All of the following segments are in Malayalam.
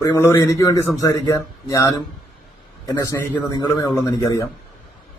പ്രിയമുള്ളവരെ എനിക്ക് വേണ്ടി സംസാരിക്കാൻ ഞാനും എന്നെ സ്നേഹിക്കുന്ന നിങ്ങളുമേ ഉള്ളെന്ന് എനിക്കറിയാം.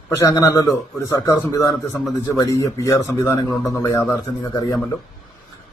പക്ഷെ അങ്ങനല്ലല്ലോ ഒരു സർക്കാർ സംവിധാനത്തെ സംബന്ധിച്ച് വലിയ പി ആർ സംവിധാനങ്ങളുണ്ടെന്നുള്ള യാഥാർത്ഥ്യം നിങ്ങൾക്കറിയാമല്ലോ.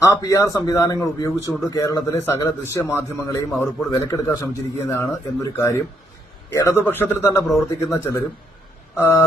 ആ പി ആർ സംവിധാനങ്ങൾ ഉപയോഗിച്ചുകൊണ്ട് കേരളത്തിലെ സകല ദൃശ്യമാധ്യമങ്ങളെയും അവർ ഇപ്പോൾ വിലക്കെടുക്കാൻ ശ്രമിച്ചിരിക്കുന്നതാണ് എന്നൊരു കാര്യം ഇടതുപക്ഷത്തിൽ തന്നെ പ്രവർത്തിക്കുന്ന ചിലരും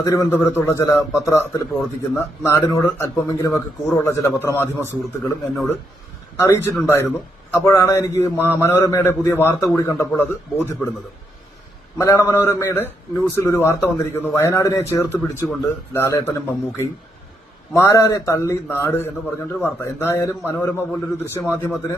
തിരുവനന്തപുരത്തുള്ള ചില പത്രത്തിൽ പ്രവർത്തിക്കുന്ന നാടിനോട് അല്പമെങ്കിലുമൊക്കെ കൂറുള്ള ചില പത്രമാധ്യമ സുഹൃത്തുക്കളും എന്നോട് അറിയിച്ചിട്ടുണ്ടായിരുന്നു. അപ്പോഴാണ് എനിക്ക് മനോരമയുടെ പുതിയ വാർത്ത കൂടി കണ്ടപ്പോൾ അത് ബോധ്യപ്പെടുന്നത്. മലയാള മനോരമയുടെ ന്യൂസിൽ ഒരു വാർത്ത വന്നിരിക്കുന്നു. വയനാടിനെ ചേർത്ത് പിടിച്ചുകൊണ്ട് ലാലേട്ടനും മമ്മൂക്കയും മാരാരെ തള്ളി നാട് എന്ന് പറഞ്ഞൊരു വാർത്ത. എന്തായാലും മനോരമ പോലൊരു ദൃശ്യമാധ്യമത്തിന്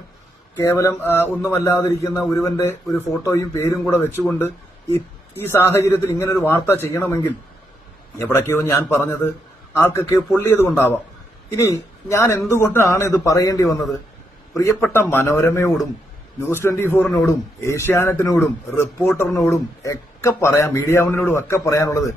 കേവലം ഒന്നുമല്ലാതിരിക്കുന്ന ഒരുവന്റെ ഒരു ഫോട്ടോയും പേരും കൂടെ വെച്ചുകൊണ്ട് ഈ സാഹചര്യത്തിൽ ഇങ്ങനൊരു വാർത്ത ചെയ്യണമെങ്കിൽ എവിടൊക്കെയോ ഞാൻ പറഞ്ഞത് ആൾക്കൊക്കെ പൊള്ളിയത് കൊണ്ടാവാം. ഇനി ഞാൻ എന്തുകൊണ്ടാണ് ഇത് പറയേണ്ടി വന്നത്? പ്രിയപ്പെട്ട മനോരമയോടും ന്യൂസ് ട്വന്റി ഫോറിനോടും ഏഷ്യാനെറ്റിനോടും റിപ്പോർട്ടറിനോടും ഒക്കെ പറയാം മീഡിയ വണ്ണിനോടും ഒക്കെ പറയാനുള്ളത്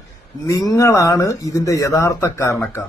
നിങ്ങളാണ് ഇതിന്റെ യഥാർത്ഥ കാരണക്കാർ.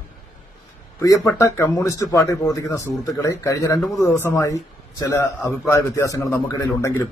പ്രിയപ്പെട്ട കമ്മ്യൂണിസ്റ്റ് പാർട്ടി പ്രവർത്തിക്കുന്ന സുഹൃത്തുക്കളെ കഴിഞ്ഞ രണ്ടു മൂന്ന് ദിവസമായി ചില അഭിപ്രായ വ്യത്യാസങ്ങൾ നമുക്കിടയിൽ ഉണ്ടെങ്കിലും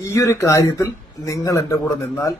ഈ ഒരു കാര്യത്തിൽ നിങ്ങൾ എന്റെ കൂടെ നിന്നാൽ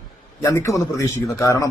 ഞാൻ നിൽക്കുമെന്ന് പ്രതീക്ഷിക്കുന്നു. കാരണം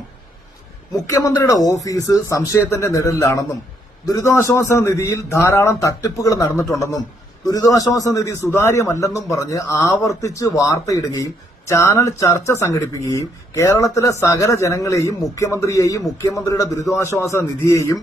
മുഖ്യമന്ത്രിയുടെ ഓഫീസ് സംശയത്തിന്റെ നിഴലിലാണെന്നും ദുരിതാശ്വാസ നിധിയിൽ ധാരാളം തട്ടിപ്പുകൾ നടന്നിട്ടുണ്ടെന്നും ദുരിതാശ്വാസ നിധി സുതാര്യമല്ലെന്നും പറഞ്ഞ് ആവർത്തിച്ച് വാർത്തയിടുകയും ചാനൽ ചർച്ച സംഘടിപ്പിക്കുകയും കേരളത്തിലെ സകല ജനങ്ങളെയും മുഖ്യമന്ത്രിയെയും മുഖ്യമന്ത്രിയുടെ ദുരിതാശ്വാസ നിധിയെയും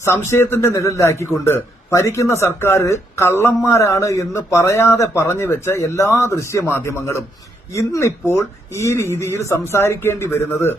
സംശയത്തിന്റെ നിഴലിലാക്കിക്കൊണ്ട് ഭരിക്കുന്ന സർക്കാർ കള്ളന്മാരാണ് എന്ന് പറയാതെ പറഞ്ഞു വെച്ച എല്ലാ ദൃശ്യമാധ്യമങ്ങളും ഇന്നിപ്പോൾ ഈ രീതിയിൽ സംസാരിക്കേണ്ടി വരുന്നത്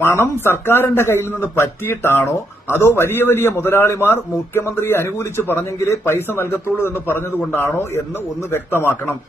പണം സർക്കാരിന്റെ കയ്യിൽ നിന്ന് പറ്റിയിട്ടാണോ? അതോ വലിയ വലിയ മുതലാളിമാർ മുഖ്യമന്ത്രിയെ അനുകൂലിച്ച് പറഞ്ഞെങ്കിലേ പൈസ നൽകത്തുള്ളൂ എന്ന് പറഞ്ഞതുകൊണ്ടാണോ എന്ന് ഒന്ന് വ്യക്തമാക്കണം.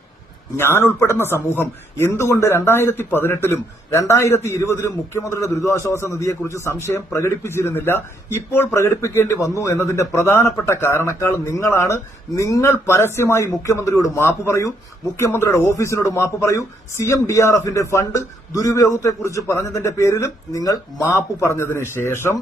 ഞാൻ ഉൾപ്പെടുന്ന സമൂഹം എന്തുകൊണ്ട് രണ്ടായിരത്തി പതിനെട്ടിലും രണ്ടായിരത്തി ഇരുപതിലും മുഖ്യമന്ത്രിയുടെ ദുരിതാശ്വാസ നിധിയെക്കുറിച്ച് സംശയം പ്രകടിപ്പിച്ചിരുന്നില്ല ഇപ്പോൾ പ്രകടിപ്പിക്കേണ്ടി വന്നു എന്നതിന്റെ പ്രധാനപ്പെട്ട കാരണക്കാൾ നിങ്ങളാണ്. നിങ്ങൾ പരസ്യമായി മുഖ്യമന്ത്രിയോട് മാപ്പ് പറയൂ മുഖ്യമന്ത്രിയുടെ ഓഫീസിനോട് മാപ്പ് പറയൂ സി എം ഡി ആർ എഫിന്റെ ഫണ്ട് ദുരുപയോഗത്തെക്കുറിച്ച് പറഞ്ഞതിന്റെ പേരിലും നിങ്ങൾ മാപ്പ് പറഞ്ഞതിന് ശേഷം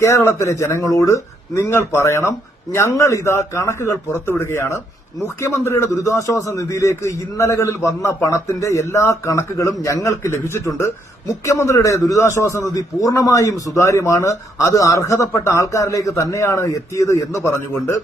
കേരളത്തിലെ ജനങ്ങളോട് നിങ്ങൾ പറയണം ഞങ്ങൾ ഇതാ കണക്കുകൾ പുറത്തുവിടുകയാണ്. മുഖ്യമന്ത്രിയുടെ ദുരിതാശ്വാസ നിധിയിലേക്ക് ഇന്നലകളിൽ വന്ന പണത്തിന്റെ എല്ലാ കണക്കുകളും ഞങ്ങൾക്ക് ലഭിച്ചിട്ടുണ്ട്. മുഖ്യമന്ത്രിയുടെ ദുരിതാശ്വാസ നിധി പൂർണമായും സുതാര്യമാണ്. അത് അർഹതപ്പെട്ട ആൾക്കാരിലേക്ക് തന്നെയാണ് എത്തിയത് എന്ന് പറഞ്ഞുകൊണ്ട്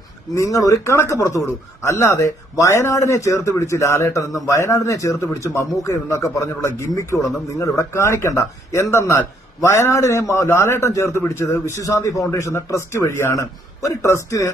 നിങ്ങൾ ഒരു കണക്ക് പുറത്തുവിടൂ. അല്ലാതെ വയനാടിനെ ചേർത്ത് പിടിച്ച് ലാലേട്ടൻ എന്നും വയനാടിനെ ചേർത്ത് പിടിച്ച് മമ്മൂക്ക എന്നൊക്കെ പറഞ്ഞിട്ടുള്ള ഗിമ്മിക്കുകളൊന്നും നിങ്ങൾ ഇവിടെ കാണിക്കണ്ട. എന്തെന്നാൽ വയനാടിനെ ലാലേട്ടൻ ചേർത്ത് പിടിച്ചത് വിശ്വശാന്തി ഫൗണ്ടേഷൻ എന്ന ട്രസ്റ്റ് വഴിയാണ്. ഒരു ട്രസ്റ്റിന്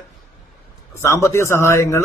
സാമ്പത്തിക സഹായങ്ങൾ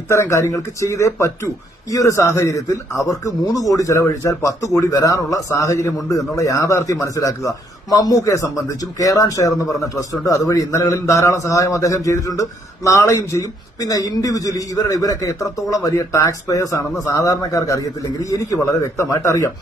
ഇത്തരം കാര്യങ്ങൾക്ക് ചെയ്തേ പറ്റൂ. ഈ ഒരു സാഹചര്യത്തിൽ അവർക്ക് മൂന്ന് കോടി ചെലവഴിച്ചാൽ പത്ത് കോടി വരാനുള്ള സാഹചര്യമുണ്ട് എന്നുള്ള യാഥാർത്ഥ്യം മനസ്സിലാക്കുക. മമ്മൂക്കയെ സംബന്ധിച്ചും ആൻഡ് ഷെയർ എന്ന് പറഞ്ഞ ട്രസ്റ്റ് ഉണ്ട്. അതുവഴി ഇന്നലകളിൽ ധാരാളം സഹായം അദ്ദേഹം ചെയ്തിട്ടുണ്ട്. നാളെയും ചെയ്യും. പിന്നെ ഇൻഡിവിജ്വലി ഇവരുടെ ഇവരൊക്കെ എത്രത്തോളം വലിയ ടാക്സ് പേയേഴ്സ് ആണെന്ന് സാധാരണക്കാർക്ക് അറിയത്തില്ലെങ്കിൽ എനിക്ക് വളരെ വ്യക്തമായിട്ട് അറിയാം.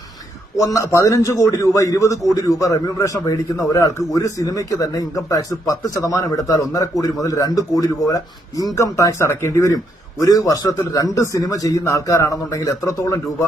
ഒന്ന് പതിനഞ്ച് കോടി രൂപ ഇരുപത് കോടി രൂപ റെമ്യൂണറേഷൻ മേടിക്കുന്ന ഒരാൾക്ക് ഒരു സിനിമയ്ക്ക് തന്നെ ഇൻകം ടാക്സ് പത്ത് ശതമാനം എടുത്താൽ ഒന്നര കോടി മുതൽ രണ്ട് കോടി രൂപ വരെ ഇൻകം ടാക്സ് അടക്കേണ്ടി വരും. ഒരു വർഷത്തിൽ രണ്ട് സിനിമ ചെയ്യുന്ന ആൾക്കാരാണെന്നുണ്ടെങ്കിൽ എത്രത്തോളം രൂപ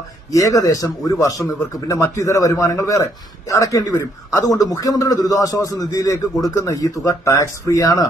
ഏകദേശം ഒരു വർഷം ഇവർക്ക് പിന്നെ മറ്റു വരുമാനങ്ങൾ വേറെ അടക്കേണ്ടി വരും. അതുകൊണ്ട് മുഖ്യമന്ത്രിയുടെ ദുരിതാശ്വാസ നിധിയിലേക്ക് കൊടുക്കുന്ന ഈ തുക ടാക്സ് ഫ്രീ ആണ്.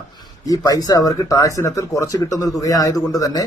ഈ പൈസ അവർക്ക് ടാക്സ് ഇനത്തിൽ കുറച്ച് കിട്ടുന്ന ഒരു തുകയായതുകൊണ്ട് തന്നെ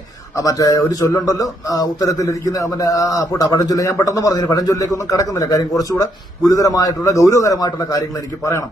മറ്റേ ഒരു ചൊല്ലുണ്ടല്ലോ ഉത്തരത്തിലിരിക്കുന്ന മറ്റേ അപ്പോൾ പഴഞ്ചൊല്ല് ഞാൻ പെട്ടെന്ന് പറഞ്ഞു പഴഞ്ചൊല്ലിലേക്കൊന്നും കടക്കുന്നില്ല. കാര്യം കുറച്ചുകൂടെ ഗുരുതരമായിട്ടുള്ള ഗൗരവകരമായിട്ടുള്ള കാര്യങ്ങൾ എനിക്ക് പറയണം.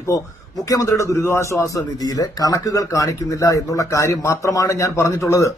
ഇപ്പോ മുഖ്യമന്ത്രിയുടെ ദുരിതാശ്വാസ നിധിയിലെ കണക്കുകൾ കാണിക്കുന്നില്ല എന്നുള്ള കാര്യം മാത്രമാണ് ഞാൻ പറഞ്ഞിട്ടുള്ളത്.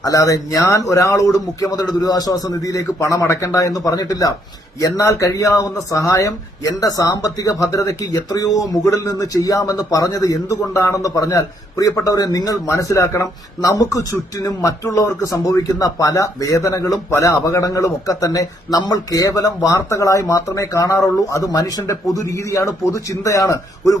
അല്ലാതെ ഞാൻ ഒരാളോടും മുഖ്യമന്ത്രിയുടെ ദുരിതാശ്വാസ നിധിയിലേക്ക് പണം അടക്കണ്ട എന്ന് പറഞ്ഞിട്ടില്ല. എന്നാൽ കഴിയാവുന്ന സഹായം എന്റെ സാമ്പത്തിക ഭദ്രതയ്ക്ക് എത്രയോ മുകളിൽ നിന്ന് ചെയ്യാമെന്ന് പറഞ്ഞത് എന്തുകൊണ്ടാണെന്ന് പറഞ്ഞാൽ പ്രിയപ്പെട്ടവരെ നിങ്ങൾ മനസ്സിലാക്കണം നമുക്ക് ചുറ്റിനും മറ്റുള്ളവർക്ക് സംഭവിക്കുന്ന പല വേദനകളും പല അപകടങ്ങളും ഒക്കെ തന്നെ നമ്മൾ കേവലം വാർത്തകളായി മാത്രമേ കാണാറുള്ളൂ. അത് മനുഷ്യന്റെ പൊതുരീതിയാണ് പൊതുചിന്തയാണ് ഒരു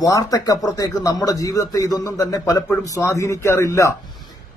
വാർത്തക്കപ്പുറത്തേക്ക് നമ്മുടെ ജീവിതത്തെ ഇതൊന്നും തന്നെ പലപ്പോഴും സ്വാധീനിക്കാറില്ല.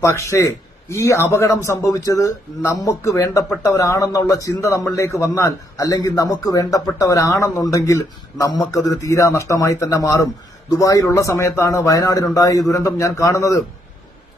പക്ഷേ ഈ അപകടം സംഭവിച്ചത് നമുക്ക് വേണ്ടപ്പെട്ടവരാണെന്നുള്ള ചിന്ത നമ്മളിലേക്ക് വന്നാൽ അല്ലെങ്കിൽ നമുക്ക് വേണ്ടപ്പെട്ടവരാണെന്നുണ്ടെങ്കിൽ നമുക്കതൊരു തീരാ നഷ്ടമായി തന്നെ മാറും. ദുബായിലുള്ള സമയത്താണ് വയനാടിനുണ്ടായ ഈ ദുരന്തം ഞാൻ കാണുന്നത്.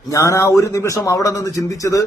ഞാൻ ആ ഒരു നിമിഷം അവിടെ നിന്ന് ചിന്തിച്ചത്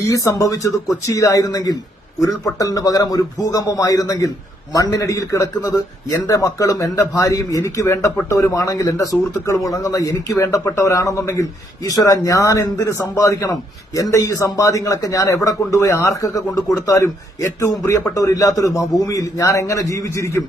ഈ സംഭവിച്ചത് കൊച്ചിയിലായിരുന്നെങ്കിൽ ഉരുൾപൊട്ടലിന് പകരം ഒരു ഭൂകമ്പമായിരുന്നെങ്കിൽ മണ്ണിനടിയിൽ കിടക്കുന്നത് എന്റെ മക്കളും എന്റെ ഭാര്യയും എനിക്ക് വേണ്ടപ്പെട്ടവരുമാണെങ്കിൽ എന്റെ സുഹൃത്തുക്കളും ഉണങ്ങുന്ന എനിക്ക് വേണ്ടപ്പെട്ടവരാണെന്നുണ്ടെങ്കിൽ ഈശ്വര ഞാൻ എന്തിന് സമ്പാദിക്കണം? എന്റെ ഈ സമ്പാദ്യങ്ങളൊക്കെ ഞാൻ എവിടെ കൊണ്ടുപോയി ആർക്കൊക്കെ കൊണ്ടു കൊടുത്താലും ഏറ്റവും പ്രിയപ്പെട്ടവരില്ലാത്തൊരു ഭൂമിയിൽ ഞാൻ എങ്ങനെ ജീവിച്ചിരിക്കും?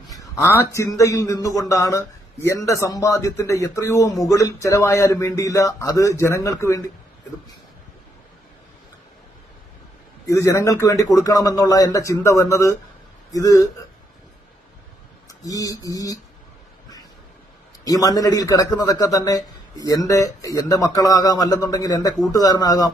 ആ ചിന്തയിൽ നിന്നുകൊണ്ടാണ് എന്റെ സമ്പാദ്യത്തിന്റെ എത്രയോ മുകളിൽ ചെലവായാലും വേണ്ടിയില്ല അത് ജനങ്ങൾക്ക് വേണ്ടി ഇത് ജനങ്ങൾക്ക് വേണ്ടി കൊടുക്കണമെന്നുള്ള എന്റെ ചിന്ത വന്നത് ഇത് ഈ ഈ ഈ മണ്ണിനടിയിൽ കിടക്കുന്നതൊക്കെ തന്നെ എന്റെ എന്റെ മക്കളാകാം അല്ലെന്നുണ്ടെങ്കിൽ എന്റെ കൂട്ടുകാരനാകാം.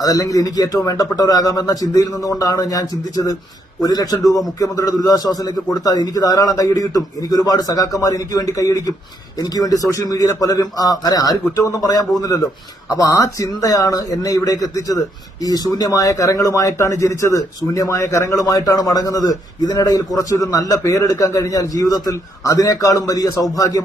അതല്ലെങ്കിൽ എനിക്ക് ഏറ്റവും വേണ്ടപ്പെട്ടവരാകാമെന്ന ചിന്തയിൽ നിന്നുകൊണ്ടാണ് ഞാൻ ചിന്തിച്ചത്. ഒരു ലക്ഷം രൂപ മുഖ്യമന്ത്രിയുടെ ദുരിതാശ്വാസത്തിലേക്ക് കൊടുത്താൽ എനിക്ക് ധാരാളം കൈയടി കിട്ടും. എനിക്ക് ഒരുപാട് സഖാക്കന്മാർ എനിക്ക് വേണ്ടി കൈയടിക്കും എനിക്ക് വേണ്ടി സോഷ്യൽ മീഡിയയിലെ പലരും കാര്യം ആരും കുറ്റമൊന്നും പറയാൻ പോകുന്നില്ലല്ലോ. അപ്പൊ ആ ചിന്തയാണ് എന്നെ ഇവിടേക്ക് എത്തിച്ചത്. ഈ ശൂന്യമായ കരങ്ങളുമായിട്ടാണ് ജനിച്ചത്. ശൂന്യമായ കരങ്ങളുമായിട്ടാണ് മടങ്ങുന്നത്. ഇതിനിടയിൽ കുറച്ചൊരു നല്ല പേരെടുക്കാൻ കഴിഞ്ഞാൽ ജീവിതത്തിൽ അതിനേക്കാളും വലിയ സൗഭാഗ്യം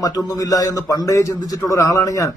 മറ്റൊന്നുമില്ല എന്ന് പണ്ടേ ചിന്തിച്ചിട്ടുള്ള ഒരാളാണ് ഞാൻ.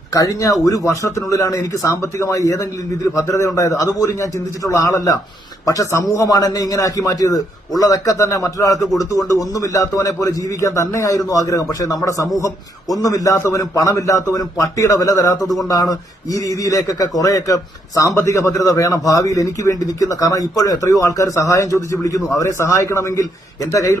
കഴിഞ്ഞ ഒരു വർഷത്തിനുള്ളിലാണ് എനിക്ക് സാമ്പത്തികമായി ഏതെങ്കിലും രീതിയിൽ ഭദ്രതയുണ്ടായത് അതുപോലും ഞാൻ ചിന്തിച്ചിട്ടുള്ള ആളല്ല. പക്ഷെ സമൂഹമാണ് എന്നെ ഇങ്ങനെ ആക്കി മാറ്റിയത്. ഉള്ളതൊക്കെ തന്നെ മറ്റൊരാൾക്ക് കൊടുത്തുകൊണ്ട് ഒന്നുമില്ലാത്തവനെ പോലെ ജീവിക്കാൻ തന്നെയായിരുന്നു ആഗ്രഹം. പക്ഷെ നമ്മുടെ സമൂഹം ഒന്നുമില്ലാത്തവനും പണമില്ലാത്തവനും പട്ടിയുടെ വില തരാത്തത് കൊണ്ടാണ് ഈ രീതിയിലേക്കൊക്കെ കുറെയൊക്കെ സാമ്പത്തിക ഭദ്രത വേണം. ഭാവിയിൽ എനിക്ക് വേണ്ടി നിൽക്കുന്ന കാരണം ഇപ്പോഴും എത്രയോ ആൾക്കാർ സഹായം ചോദിച്ച് വിളിക്കുന്നു. അവരെ സഹായിക്കണമെങ്കിൽ എന്റെ കയ്യിൽ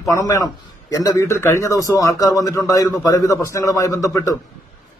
പണം വേണം. എന്റെ വീട്ടിൽ കഴിഞ്ഞ ദിവസവും ആൾക്കാർ വന്നിട്ടുണ്ടായിരുന്നു. പലവിധ പ്രശ്നങ്ങളുമായി ബന്ധപ്പെട്ട്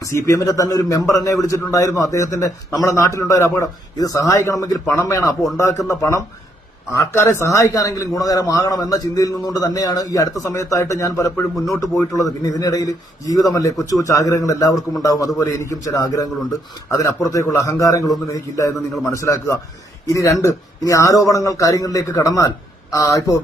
സി പി എമ്മിന്റെ തന്നെ ഒരു മെമ്പർ എന്നെ വിളിച്ചിട്ടുണ്ടായിരുന്നു. അദ്ദേഹത്തിന്റെ നമ്മുടെ നാട്ടിലുണ്ടായ ഒരു അപകടം. ഇത് സഹായിക്കണമെങ്കിൽ പണം വേണം. അപ്പോൾ ഉണ്ടാക്കുന്ന പണം ആൾക്കാരെ സഹായിക്കാനെങ്കിലും ഗുണകരമാകണം എന്ന ചിന്തയിൽ നിന്നുകൊണ്ട് തന്നെയാണ് ഈ അടുത്ത സമയത്തായിട്ട് ഞാൻ പലപ്പോഴും മുന്നോട്ട് പോയിട്ടുള്ളത്. പിന്നെ ഇതിനിടയിൽ ജീവിതമല്ലേ? കൊച്ചു കൊച്ചു ആഗ്രഹങ്ങൾ എല്ലാവർക്കും ഉണ്ടാവും. അതുപോലെ എനിക്കും ചില ആഗ്രഹങ്ങളുണ്ട്. അതിനപ്പുറത്തേക്കുള്ള അഹങ്കാരങ്ങളൊന്നും എനിക്കില്ല എന്ന് നിങ്ങൾ മനസ്സിലാക്കുക. ഇനി രണ്ട് ഇനി ആരോപണങ്ങൾ കാര്യങ്ങളിലേക്ക് കടന്നാൽ ഇപ്പോൾ ഇപ്പോ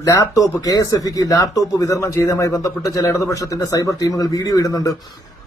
laptop K S F laptop വിതരണം ചെയ്തതുമായി ബന്ധപ്പെട്ട് ചില ഇടതുപക്ഷത്തിന്റെ സൈബർ ടീമുകൾ വീഡിയോ ഇടുന്നുണ്ട്.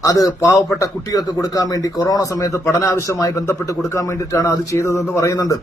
അത് പാവപ്പെട്ട കുട്ടികൾക്ക് കൊടുക്കാൻ വേണ്ടി കൊറോണ സമയത്ത് പഠനാവശ്യമായി ബന്ധപ്പെട്ട് കൊടുക്കാൻ വേണ്ടിയിട്ടാണ് അത് ചെയ്തതെന്ന് പറയുന്നുണ്ട്.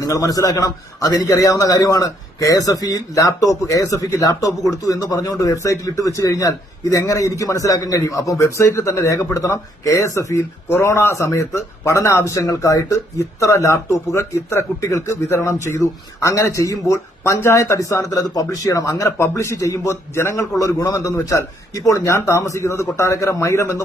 നിങ്ങൾ മനസ്സിലാക്കണം അതെനിക്കറിയാവുന്ന കാര്യമാണ്. K S F E laptop K S F ഇക്ക് ലാപ്ടോപ്പ് കൊടുത്തു എന്ന് പറഞ്ഞുകൊണ്ട് വെബ്സൈറ്റിൽ ഇട്ട് വെച്ച് കഴിഞ്ഞാൽ ഇതെങ്ങനെ എനിക്ക് മനസ്സിലാക്കാൻ കഴിയും? അപ്പം വെബ്സൈറ്റിൽ തന്നെ രേഖപ്പെടുത്തണം കെ എസ് എഫ് ഇയിൽ കൊറോണ സമയത്ത് പഠന ആവശ്യങ്ങൾക്കായിട്ട് ഇത്ര ലാപ്ടോപ്പുകൾ ഇത്ര കുട്ടികൾക്ക് വിതരണം ചെയ്തു. അങ്ങനെ ചെയ്യുമ്പോൾ പഞ്ചായത്ത് അടിസ്ഥാനത്തിൽ അത് പബ്ലിഷ് ചെയ്യണം. അങ്ങനെ പബ്ലിഷ് ചെയ്യുമ്പോൾ ജനങ്ങൾക്കുള്ള ഒരു ഗുണം എന്തെന്ന് വെച്ചാൽ ഇപ്പോൾ ഞാൻ താമസിക്കുന്നത് കൊട്ടാരക്കര മൈലം എന്ന്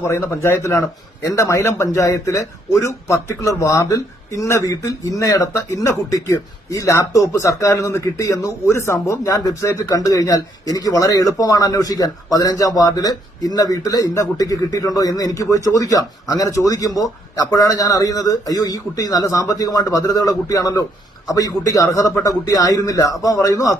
പറയുന്ന പഞ്ചായത്തിലാണ്. എന്റെ മൈലം പഞ്ചായത്തിലെ ഒരു പർട്ടിക്കുലർ വാർഡിൽ ഇന്ന വീട്ടിൽ ഇന്നയിടത്ത് ഇന്ന കുട്ടിക്ക് ഈ ലാപ്ടോപ്പ് സർക്കാരിൽ നിന്ന് കിട്ടി എന്ന് ഒരു സംഭവം ഞാൻ വെബ്സൈറ്റിൽ കണ്ടു കഴിഞ്ഞാൽ എനിക്ക് വളരെ എളുപ്പമാണ് അന്വേഷിക്കാൻ. പതിനഞ്ചാം വാർഡിൽ ഇന്ന വീട്ടിലെ ഇന്ന കുട്ടിക്ക് കിട്ടിയിട്ടുണ്ടോ എന്ന് എനിക്ക് പോയി ചോദിക്കാം. അങ്ങനെ ചോദിക്കുമ്പോൾ അപ്പോഴാണ് ഞാൻ അറിയുന്നത് അയ്യോ ഈ കുട്ടി നല്ല സാമ്പത്തികമായിട്ട് ഭദ്രതയുള്ള കുട്ടിയാണല്ലോ. അപ്പൊ ഈ കുട്ടിക്ക് അർഹതപ്പെട്ട കുട്ടി ആയിരുന്നില്ല. അപ്പൊ പറയുന്നു ആ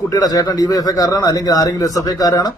കുട്ടിയുടെ ചേട്ടൻ ഡിവൈഎഫ്ഐക്കാരനാണ് അല്ലെങ്കിൽ ആരെങ്കിലും എസ് എഫ് ഐക്കാരാണ്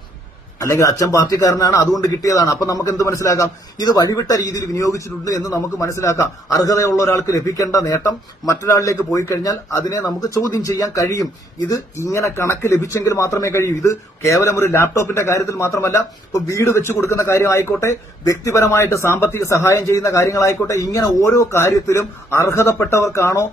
അല്ലെങ്കിൽ അച്ഛൻ പാർട്ടിക്കാരനാണ് അതുകൊണ്ട് കിട്ടിയതാണ്. അപ്പൊ നമുക്ക് എന്ത് മനസ്സിലാക്കാം? ഇത് വഴിവിട്ട രീതിയിൽ വിനിയോഗിച്ചിട്ടുണ്ട് എന്ന് നമുക്ക് മനസ്സിലാക്കാം. അർഹതയുള്ള ഒരാൾക്ക് ലഭിക്കേണ്ട നേട്ടം മറ്റൊരാളിലേക്ക് പോയി കഴിഞ്ഞാൽ അതിനെ നമുക്ക് ചോദ്യം ചെയ്യാൻ കഴിയും. ഇത് ഇങ്ങനെ കണക്ക് ലഭിച്ചെങ്കിൽ മാത്രമേ കഴിയൂ. ഇത് കേവലം ഒരു ലാപ്ടോപ്പിന്റെ കാര്യത്തിൽ മാത്രമല്ല ഇപ്പൊ വീട് വെച്ചു കൊടുക്കുന്ന കാര്യമായിക്കോട്ടെ വ്യക്തിപരമായിട്ട് സാമ്പത്തിക സഹായം ചെയ്യുന്ന കാര്യങ്ങളായിക്കോട്ടെ ഇങ്ങനെ ഓരോ കാര്യത്തിലും അർഹതപ്പെട്ടവർക്കാണോ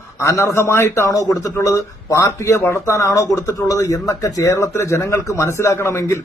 അനർഹമായിട്ടാണോ കൊടുത്തിട്ടുള്ളത് പാർട്ടിയെ വളർത്താനാണോ കൊടുത്തിട്ടുള്ളത് എന്നൊക്കെ കേരളത്തിലെ ജനങ്ങൾക്ക് മനസ്സിലാക്കണമെങ്കിൽ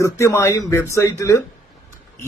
കൃത്യമായും വെബ്സൈറ്റിൽ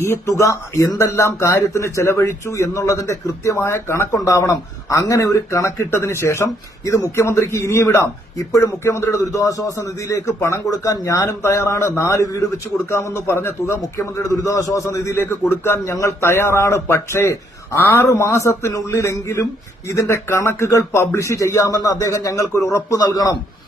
ഈ തുക എന്തെല്ലാം കാര്യത്തിന് ചെലവഴിച്ചു എന്നുള്ളതിന്റെ കൃത്യമായ കണക്കുണ്ടാവണം. അങ്ങനെ ഒരു കണക്കിട്ടതിന് ശേഷം ഇത് മുഖ്യമന്ത്രിക്ക് ഇനിയും ഇടാം. ഇപ്പോഴും മുഖ്യമന്ത്രിയുടെ ദുരിതാശ്വാസ നിധിയിലേക്ക് പണം കൊടുക്കാൻ ഞാനും തയ്യാറാണ്. നാല് വീട് വെച്ച് കൊടുക്കാമെന്ന് പറഞ്ഞ തുക മുഖ്യമന്ത്രിയുടെ ദുരിതാശ്വാസ നിധിയിലേക്ക് കൊടുക്കാൻ ഞങ്ങൾ തയ്യാറാണ്. പക്ഷേ ആറ് മാസത്തിനുള്ളിലെങ്കിലും ഇതിന്റെ കണക്കുകൾ പബ്ലിഷ് ചെയ്യാമെന്ന് അദ്ദേഹം ഞങ്ങൾക്കൊരു ഉറപ്പ് നൽകണം.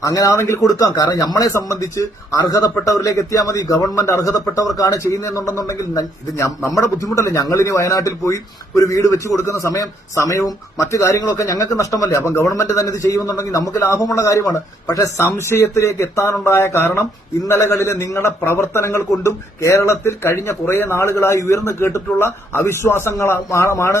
അങ്ങനെയാണെങ്കിൽ കൊടുക്കാം. കാരണം നമ്മളെ സംബന്ധിച്ച് അർഹതപ്പെട്ടവരിലേക്ക് എത്തിയാൽ മതി. ഗവൺമെന്റ് അർഹതപ്പെട്ടവർക്കാണ് ചെയ്യുന്നതെന്നുണ്ടെന്നുണ്ടെങ്കിൽ ഇത് നമ്മുടെ ബുദ്ധിമുട്ടല്ലേ. ഞങ്ങൾ ഇനി വയനാട്ടിൽ പോയി ഒരു വീട് വെച്ച് കൊടുക്കുന്ന സമയം സമയവും മറ്റു കാര്യങ്ങളൊക്കെ ഞങ്ങൾക്ക് നഷ്ടമല്ലേ? അപ്പം ഗവൺമെന്റ് തന്നെ ഇത് ചെയ്യുമെന്നുണ്ടെങ്കിൽ നമുക്ക് ലാഭമുള്ള കാര്യമാണ്. പക്ഷെ സംശയത്തിലേക്ക് എത്താനുണ്ടായ കാരണം ഇന്നലകളിലെ നിങ്ങളുടെ പ്രവർത്തനങ്ങൾ കൊണ്ടും കേരളത്തിൽ കഴിഞ്ഞ കുറെ നാളുകളായി ഉയർന്നു കേട്ടിട്ടുള്ള അവിശ്വാസങ്ങളാണ്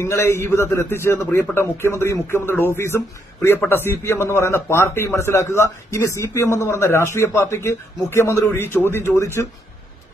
നിങ്ങളെ ഈ വിധത്തിൽ എത്തിച്ചതെന്ന് പ്രിയപ്പെട്ട മുഖ്യമന്ത്രിയും മുഖ്യമന്ത്രിയുടെ ഓഫീസും പ്രിയപ്പെട്ട സി പി എം എന്ന് പറയുന്ന പാർട്ടി മനസ്സിലാക്കുക. ഇനി സി പി എം എന്ന് പറയുന്ന രാഷ്ട്രീയ പാർട്ടിക്ക് മുഖ്യമന്ത്രിയോട് ഈ ചോദ്യം ചോദിച്ചു.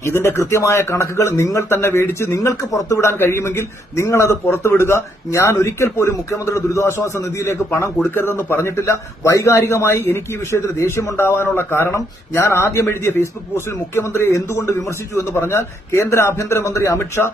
ഇതിന്റെ കൃത്യമായ കണക്കുകൾ നിങ്ങൾ തന്നെ മേടിച്ച് നിങ്ങൾക്ക് പുറത്തുവിടാൻ കഴിയുമെങ്കിൽ നിങ്ങൾ അത് പുറത്തുവിടുക. ഞാൻ ഒരിക്കൽ പോലും മുഖ്യമന്ത്രിയുടെ ദുരിതാശ്വാസ നിധിയിലേക്ക് പണം കൊടുക്കരുതെന്ന് പറഞ്ഞിട്ടില്ല. വൈകാരികമായി എനിക്ക് ഈ വിഷയത്തിൽ ദേഷ്യമുണ്ടാവാനുള്ള കാരണം ഞാൻ ആദ്യം എഴുതിയ ഫേസ്ബുക്ക് പോസ്റ്റിൽ മുഖ്യമന്ത്രിയെ എന്തുകൊണ്ട് വിമർശിച്ചു എന്ന് പറഞ്ഞാൽ കേന്ദ്ര ആഭ്യന്തരമന്ത്രി അമിത്ഷാ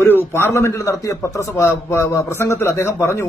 ഒരു പാർലമെന്റിൽ നടത്തിയ പത്ര പ്രസംഗത്തിൽ അദ്ദേഹം പറഞ്ഞു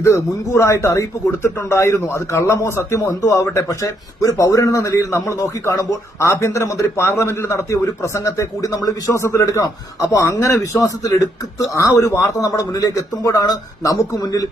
ഇത് മുൻകൂറായിട്ട് അറിയിപ്പ് കൊടുത്തിട്ടുണ്ടായിരുന്നു. അത് കള്ളമോ സത്യമോ എന്തോ ആവട്ടെ. പക്ഷേ ഒരു പൗരനെന്ന നിലയിൽ നമ്മൾ നോക്കിക്കാണുമ്പോൾ ആഭ്യന്തരമന്ത്രി പാർലമെന്റിൽ നടത്തിയ ഒരു പ്രസംഗത്തെ കൂടി നമ്മൾ വിശ്വാസത്തിലെടുക്കണം. അപ്പോൾ അങ്ങനെ വിശ്വാസത്തിലെടുത്ത് ആ ഒരു വാർത്ത നമ്മുടെ മുന്നിലേക്ക് എത്തുമ്പോഴാണ് നമുക്ക് മുന്നിൽ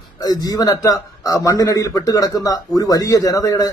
ജീവനറ്റ മണ്ണിനടിയിൽ പെട്ടുകിടക്കുന്ന ഒരു വലിയ ജനതയുടെ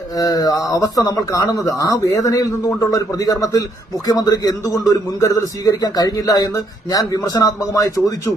അവസ്ഥ നമ്മൾ കാണുന്നത്. ആ വേദനയിൽ നിന്നുകൊണ്ടുള്ള ഒരു പ്രതികരണത്തിൽ മുഖ്യമന്ത്രിക്ക് എന്തുകൊണ്ട് ഒരു മുൻകരുതൽ സ്വീകരിക്കാൻ കഴിഞ്ഞില്ല എന്ന് ഞാൻ വിമർശനാത്മകമായി ചോദിച്ചു.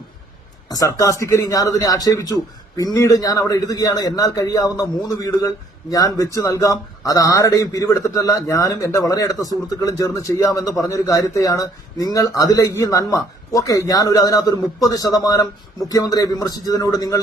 സർക്കാസ്റ്റിക്കലി ഞാനതിനെ ആക്ഷേപിച്ചു. പിന്നീട് ഞാൻ അവിടെ എഴുതുകയാണ് എന്നാൽ കഴിയാവുന്ന മൂന്ന് വീടുകൾ ഞാൻ വെച്ച് നൽകാം. അത് ആരുടെയും പിരിവെടുത്തിട്ടല്ല. ഞാനും എന്റെ വളരെ അടുത്ത സുഹൃത്തുക്കളും ചേർന്ന് ചെയ്യാമെന്ന് പറഞ്ഞൊരു കാര്യത്തെയാണ് നിങ്ങൾ അതിലെ ഈ നന്മ. ഓക്കെ ഞാൻ ഒരു അതിനകത്തൊരു മുപ്പത് ശതമാനം മുഖ്യമന്ത്രിയെ വിമർശിച്ചതിനോട് നിങ്ങൾ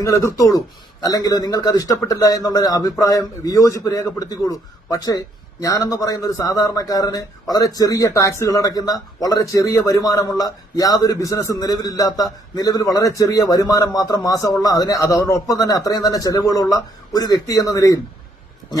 നിങ്ങൾ എതിർത്തോളൂ. അല്ലെങ്കിൽ നിങ്ങൾക്കത് ഇഷ്ടപ്പെട്ടില്ല എന്നുള്ള അഭിപ്രായം വിയോജിപ്പ് രേഖപ്പെടുത്തിക്കോളൂ. പക്ഷേ ഞാനെന്ന് പറയുന്ന ഒരു സാധാരണക്കാരന് വളരെ ചെറിയ ടാക്സുകൾ അടയ്ക്കുന്ന വളരെ ചെറിയ വരുമാനമുള്ള യാതൊരു ബിസിനസ്സും നിലവിലില്ലാത്ത നിലവിൽ വളരെ ചെറിയ വരുമാനം മാത്രം മാസമുള്ള അതിനെ അതോടൊപ്പം തന്നെ അത്രയും തന്നെ ചെലവുകളുള്ള ഒരു വ്യക്തി എന്ന നിലയിൽ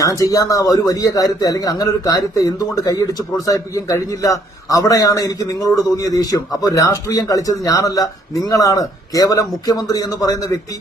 ഞാൻ ചെയ്യാന്ന ഒരു വലിയ കാര്യത്തെ അല്ലെങ്കിൽ അങ്ങനെ ഒരു കാര്യത്തെ എന്തുകൊണ്ട് കൈയടിച്ച് പ്രോത്സാഹിപ്പിക്കാൻ കഴിഞ്ഞില്ല? അവിടെയാണ് എനിക്ക് നിങ്ങളോട് തോന്നിയ ദേഷ്യം. അപ്പോൾ രാഷ്ട്രീയം കളിച്ചത് ഞാനല്ല നിങ്ങളാണ്. കേവലം മുഖ്യമന്ത്രി എന്ന് പറയുന്ന വ്യക്തി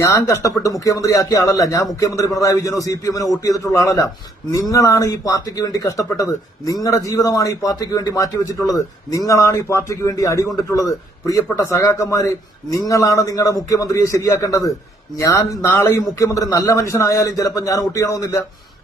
ഞാൻ കഷ്ടപ്പെട്ട് മുഖ്യമന്ത്രിയാക്കിയ ആളല്ല. ഞാൻ മുഖ്യമന്ത്രി പിണറായി വിജയനോ സി പി എമ്മിനോ വോട്ട് ചെയ്തിട്ടുള്ള ആളല്ല. നിങ്ങളാണ് ഈ പാർട്ടിക്ക് വേണ്ടി കഷ്ടപ്പെട്ടത്. നിങ്ങളുടെ ജീവിതമാണ് ഈ പാർട്ടിക്ക് വേണ്ടി മാറ്റിവെച്ചിട്ടുള്ളത്. നിങ്ങളാണ് ഈ പാർട്ടിക്ക് വേണ്ടി അടികൊണ്ടിട്ടുള്ളത്. പ്രിയപ്പെട്ട സഖാക്കന്മാരെ നിങ്ങളാണ് നിങ്ങളുടെ മുഖ്യമന്ത്രിയെ ശരിയാക്കേണ്ടത്. ഞാൻ നാളെയും മുഖ്യമന്ത്രി നല്ല മനുഷ്യനായാലും ചിലപ്പോൾ ഞാൻ വോട്ട് ചെയ്യണമെന്നില്ല.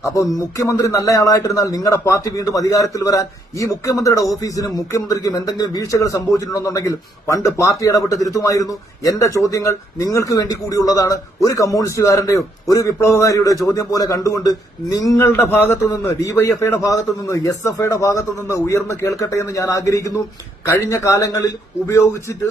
അപ്പോൾ മുഖ്യമന്ത്രി നല്ലയാളായിട്ടിരുന്നാൽ നിങ്ങളുടെ പാർട്ടി വീണ്ടും അധികാരത്തിൽ വരാൻ ഈ മുഖ്യമന്ത്രിയുടെ ഓഫീസിനും മുഖ്യമന്ത്രിക്കും എന്തെങ്കിലും വീഴ്ചകൾ സംഭവിച്ചിട്ടുണ്ടെന്നുണ്ടെങ്കിൽ പണ്ട് പാർട്ടി ഇടപെട്ട് തിരുത്തുമായിരുന്നു. എന്റെ ചോദ്യങ്ങൾ നിങ്ങൾക്ക് വേണ്ടി കൂടിയുള്ളതാണ്. ഒരു കമ്മ്യൂണിസ്റ്റുകാരന്റെയോ ഒരു വിപ്ലവകാരിയുടെ ചോദ്യം പോലെ കണ്ടുകൊണ്ട് നിങ്ങളുടെ ഭാഗത്തു നിന്ന് ഡിവൈഎഫ്ഐയുടെ ഭാഗത്തു നിന്ന് എസ് എഫ് ഐയുടെ ഭാഗത്തു നിന്ന് ഉയർന്നു കേൾക്കട്ടെ എന്ന് ഞാൻ ആഗ്രഹിക്കുന്നു. കഴിഞ്ഞ കാലങ്ങളിൽ ഉപയോഗിച്ചിട്ട്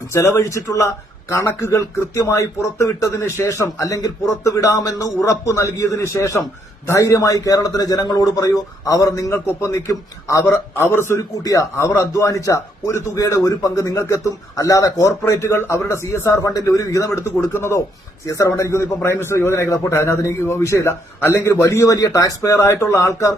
ചെലവഴിച്ചിട്ടുള്ള കണക്കുകൾ കൃത്യമായി പുറത്തുവിട്ടതിന് ശേഷം അല്ലെങ്കിൽ പുറത്തുവിടാമെന്ന് ഉറപ്പ് നൽകിയതിന് ശേഷം ധൈര്യമായി കേരളത്തിലെ ജനങ്ങളോട് പറയൂ അവർ നിങ്ങൾക്കൊപ്പം നിൽക്കും. അവർ അവർ സ്വരുക്കൂട്ടിയ അവർ അധ്വാനിച്ച ഒരു തുകയുടെ ഒരു പങ്ക് നിങ്ങൾക്കെത്തും. അല്ലാതെ കോർപ്പറേറ്റുകൾ അവരുടെ സി എസ് ആർ ഫണ്ടിന്റെ ഒരു വിഹിതം എടുത്ത് കൊടുക്കുന്നതോ സി എസ് ആർ ഫണ്ട് എനിക്ക് ഇപ്പം പ്രൈം മിനിസ്റ്റർ യോജനയൊക്കെ റിപ്പോർട്ട് അതിനകത്ത് എനിക്ക് വിഷയമില്ല. അല്ലെങ്കിൽ വലിയ വലിയ ടാക്സ് പെയർ ആയിട്ടുള്ള ആൾക്കാർ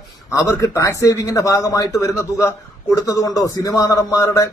അവർക്ക് ടാക്സ് സേവിംഗിന്റെ ഭാഗമായിട്ട് വരുന്ന തുക കൊടുത്തതുകൊണ്ടോ സിനിമാ നടന്മാരുടെ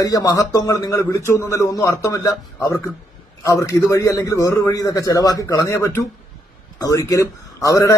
വലിയ മഹത്വങ്ങൾ നിങ്ങൾ വിളിച്ചു എന്നതിൽ ഒന്നും അർത്ഥമില്ല. അവർക്ക് അവർക്ക് ഇതുവഴി അല്ലെങ്കിൽ വേറൊരു വഴി ഇതൊക്കെ ചെലവാക്കി കളഞ്ഞേ പറ്റൂ. അതൊരിക്കലും അവരുടെ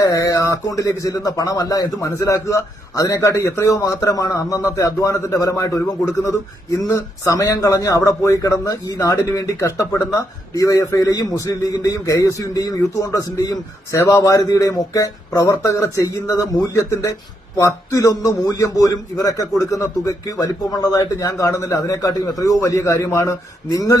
അക്കൗണ്ടിലേക്ക് ചെല്ലുന്ന പണമല്ല എന്ന് മനസ്സിലാക്കുക. അതിനെക്കാട്ടി എത്രയോ മാത്രമാണ് അന്നന്നത്തെ അധ്വാനത്തിന്റെ ഫലമായിട്ട് ഒരുവം കൊടുക്കുന്നതും. ഇന്ന് സമയം കളഞ്ഞ് അവിടെ പോയി കിടന്ന് ഈ നാടിന് വേണ്ടി കഷ്ടപ്പെടുന്ന ഡിവൈഎഫ്ഐയിലെയും മുസ്ലിം ലീഗിന്റെയും കെ എസ് യുവിന്റെയും യൂത്ത് കോൺഗ്രസിന്റെയും സേവാഭാരതിയുടെയും ഒക്കെ പ്രവർത്തകർ ചെയ്യുന്നത് മൂല്യത്തിന്റെ പത്തിലൊന്ന് മൂല്യം പോലും ഇവരൊക്കെ കൊടുക്കുന്ന തുകയ്ക്ക് വലിപ്പമുള്ളതായിട്ട് ഞാൻ കാണുന്നില്ല. അതിനെക്കാട്ടിലും എത്രയോ വലിയ കാര്യമാണ് നിങ്ങൾ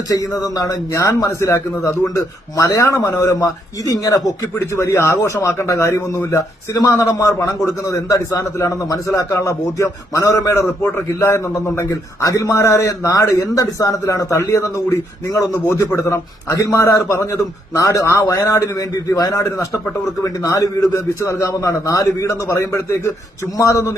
ചെയ്യുന്നതെന്നാണ് ഞാൻ മനസ്സിലാക്കുന്നത്. അതുകൊണ്ട് മലയാള മനോരമ ഇതിങ്ങനെ പൊക്കിപ്പിടിച്ച് വലിയ ആഘോഷമാക്കേണ്ട കാര്യമൊന്നുമില്ല. സിനിമാ നടന്മാർ പണം കൊടുക്കുന്നത് എന്ത് അടിസ്ഥാനത്തിലാണെന്ന് മനസ്സിലാക്കാനുള്ള ബോധ്യം മനോരമയുടെ റിപ്പോർട്ടർക്ക് ഇല്ല എന്നുണ്ടെന്നുണ്ടെങ്കിൽ അഖിൽമാരാരെ നാട് എന്തടിസ്ഥാനത്തിലാണ് തള്ളിയതെന്ന് കൂടി നിങ്ങളൊന്ന് ബോധ്യപ്പെടുത്തണം. അഖിൽമാരാർ പറഞ്ഞതും നാട് ആ വയനാടിന് വേണ്ടിയിട്ട് വയനാടിന് നഷ്ടപ്പെട്ടവർക്ക് വേണ്ടി നാല് വീട് വെച്ച് നൽകാമെന്നാണ്. നാല് വീടെന്ന് പറയുമ്പോഴത്തേക്ക് ചുമ്മാതൊന്നും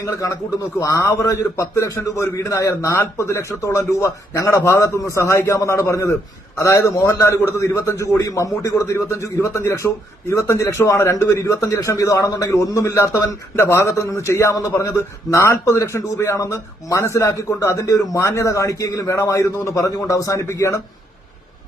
നിങ്ങൾ കണക്കൂട്ട് നോക്കൂ. ആവറേജ് ഒരു പത്ത് ലക്ഷം രൂപ ഒരു വീടിനായാൽ നാൽപ്പത് ലക്ഷത്തോളം രൂപ ഞങ്ങളുടെ ഭാഗത്തുനിന്ന് സഹായിക്കാമെന്നാണ് പറഞ്ഞത്. അതായത് മോഹൻലാൽ കൊടുത്തത് ഇരുപത്തഞ്ച് കോടിയും മമ്മൂട്ടി കൊടുത്ത് ഇരുപത്തഞ്ച് ഇരുപത്തഞ്ച് ലക്ഷവും ഇരുപത്തഞ്ച് ലക്ഷമാണ് രണ്ടുപേർ ഇരുപത്തഞ്ച് ലക്ഷം വീതമാണെന്നുണ്ടെങ്കിൽ ഒന്നുമില്ലാത്തവന്റെ ഭാഗത്ത് നിന്ന് ചെയ്യാമെന്ന് പറഞ്ഞത് നാൽപ്പത് ലക്ഷം രൂപയാണെന്ന് മനസ്സിലാക്കിക്കൊണ്ട് അതിന്റെ ഒരു മാന്യത കാണിക്കുകയെങ്കിലും വേണമായിരുന്നു എന്ന് പറഞ്ഞുകൊണ്ട് അവസാനിപ്പിക്കുകയാണ്.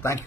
താങ്ക്